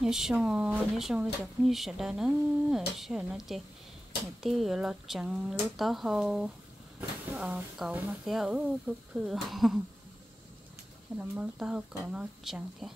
nhớ xong nhớ xong là chọc như sợ đó nữa sợ nó chị người tiêu lo chẳng lúc tao hầu ờ cậu nó thế ở phư phư cái là lúc tao cậu nó chẳng thế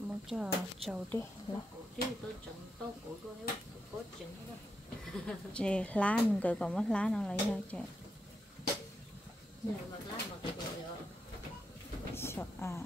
một cho chầu đi là chị lan cái còn mất lan nó lấy thôi chị sợ à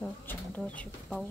tôi chẳng tôi. Tôi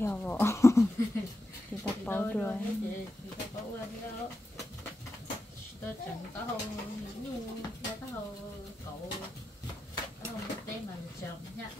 giàu vợ ta Chị rồi đôi ta đi đâu. Tôi chẳng có hầu nhung, có hầu cậu. Có hầu tên mà chồng nhá.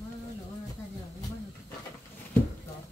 Nó nổ ra ta giờ nó mất rồi.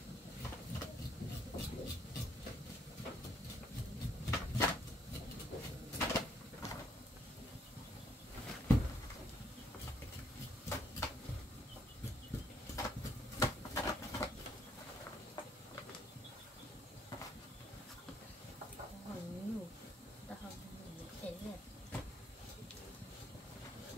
Ừ, ta không thể được.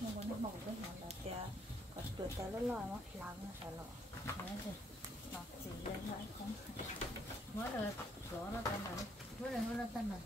nhưng mà nó cái họ là cha có tuổi ta nó lòi mất lắm là phải lọ nó chỉ lên lại không mới rồi rõ nó tên là mới rồi nó tên là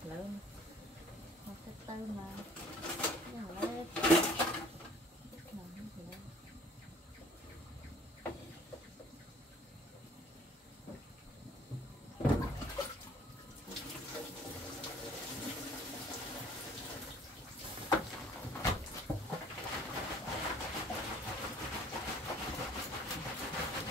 cái mà nó lấy làm cái gì đó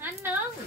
anh nướng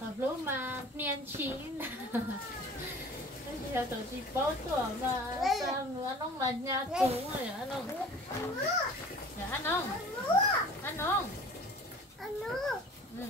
hợp lúc mà niên chín. Bây giờ tổ chức bao tuổi mà sao nữa nó là nhà chú rồi anh không dạ anh không anh không ừ.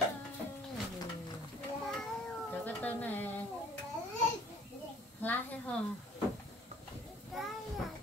Trái Rồi cái tên này Lá hay không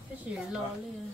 Cái gì lo liền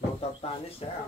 Đồ tập tàn nó sẽ à?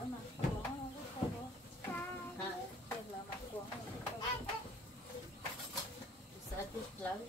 Hả? Sao chút lớn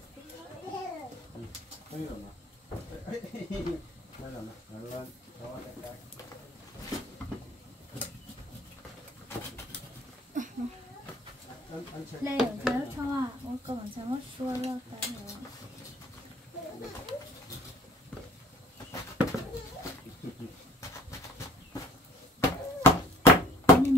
Đây rồi mà. Đây rồi mà. Rồi lên. Đó, đây, đây. Anh, anh sẽ... 累有觉得超啊我根本想要说了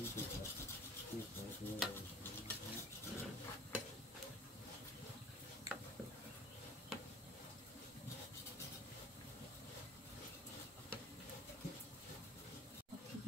你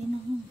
能用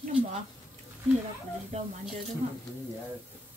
用不着你给他自己找嘛你这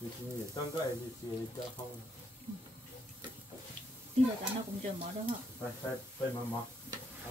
thì cái này thì cho không đi vào cái nó cũng chờ mỏ đó hả phải phải phải mỏ mỏ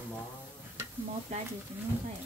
mỏ mỏ lá gì cũng không phải.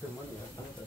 Từ mỏ gì tăng từ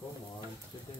có mỏ cái cái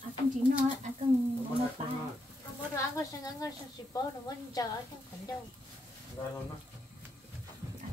à con chỉ nói à con mỏ ba con mỏ đó con sang ăn con sang xịt bò nó vẫn chờ ở trong đâu ăn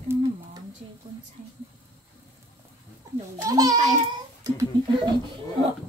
nó mòn chê con xanh đầu ngón tay bọc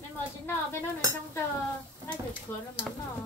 mẹ mở chín nọ bên nó nó trong tờ mai thử cửa nó mắm nọ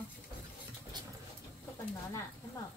có cần nó nạ thế mở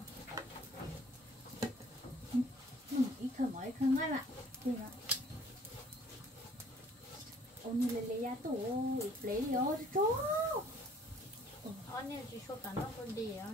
ít thở mỗi khăn ngay bạn thì nó 오늘 레이아또 레이어 또 nhà chỉ số cả nó có đi á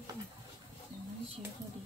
nó chưa có đi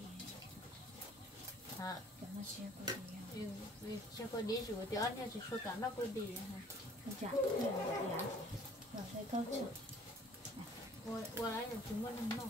Hả Cảm ơn chưa có đi Ừ, vì chưa có đi rồi thì ở chỉ số cả nó có đi hả Không chả Thế là vậy à Rồi sẽ có chữ Qua qua ấy là chúng mình nó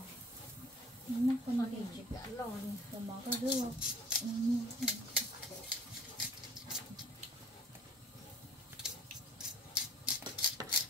Nó gì chỉ cả lò đi Rồi nó có rước không Ừ.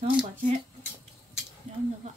Nó có chết Nó không được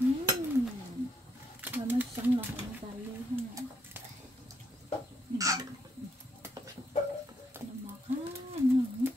Ừm. Rồi nó sống là nó ta luôn ha Ừm. Nó mỏ cá nữa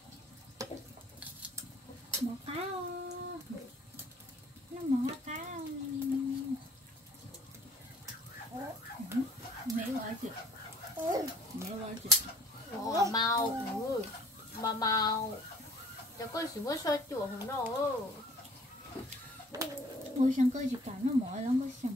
Mỏ cá Nó mỏ cá Mẹ gọi chị Mẹ gọi chị Ồ, mau ừ. Mà mau có sự mới xoay chùa không nó Ôi sang cơ chị cả nó mỏi lắm có sang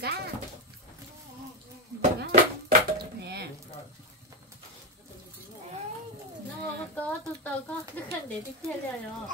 cá cá Nè. Nó có từ từ có để đi chơi rồi. Rồi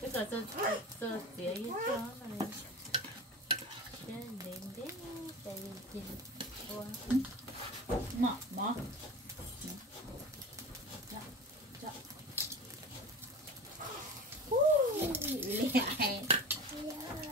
cái cờ cho cho tía cái chó này. Chơi đến đến chơi nhìn qua. Mỏ mỏ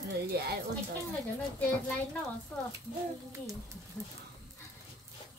Lẹ Lẹ ôi cái trời chân là chúng nó chơi lấy nó sao gì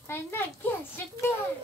nó kia sức đen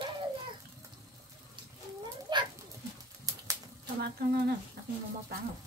cho bác cưng nó nè Bắt con nó bắn rồi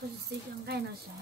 có gì trong cái nó sẽ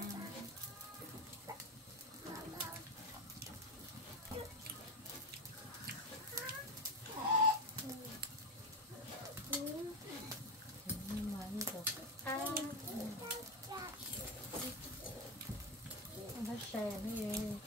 nó xe nó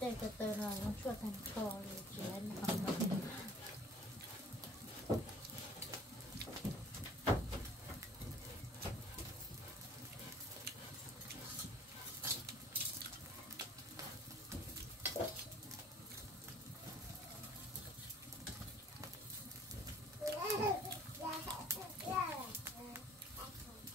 đây cái tên là nó cho thành kho rồi chén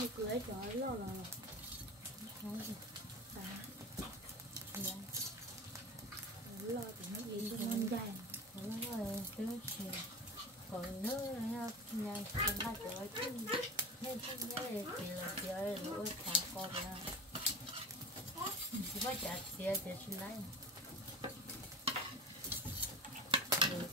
như cưới trời lo lo lo thì nó đi cho nó dài đúng rồi thứ gì còn nữa là nhà không bao giờ chứ nên chứ nhớ là là chỉ là thả con ra chỉ có chả xía để xin lấy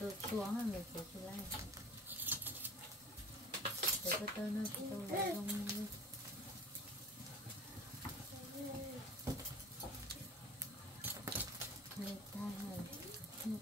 rồi xuống hơn rồi để xin lấy để có tôi không người ta một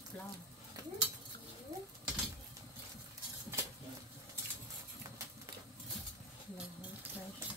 là hơi fresh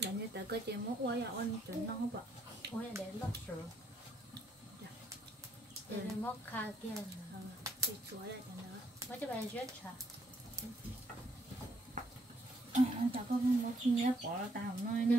là như ta có chơi mốt quá anh chuẩn nó không bật ôi để lót sữa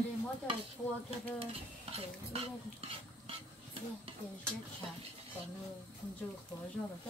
để móc cho nó nhé móc cho kia lên để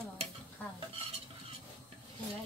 là lại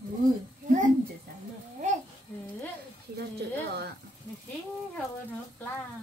để chỉ sáng được ừ thì ra chữ rồi ạ mình xí rồi nữa là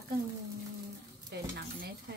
cưng xã để nặng nét thôi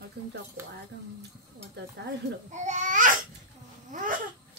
ở cưng cho quả cưng, quả tờ tá được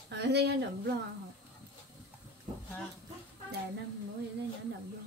ở đây nó đậm lo. Hả? À để nó mới nó nhớ đậm lo.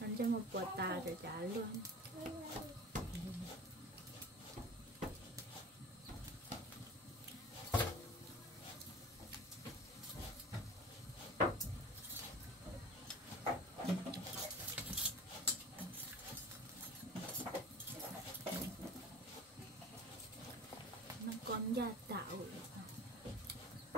Anh cho một quả tà để trả luôn nó con da tạo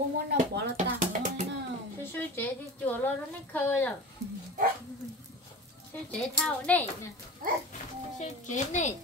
không muốn đâu bỏ là tạo nó nào. Sư sư chế đi chùa lo nó nó khơi rồi. Sư chế thao này nè. Sư chế này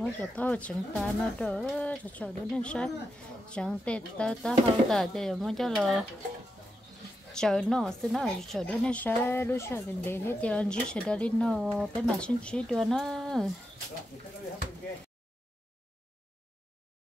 mới cho tao chúng ta nó đỡ cho cho đứa nên sách chẳng tệ ta ta hậu ta để mới cho lo chờ nó xin nó chờ đứa nên sách lúc sau thì để hết tiền chỉ sẽ đợi nó bé mà xin chỉ đứa nó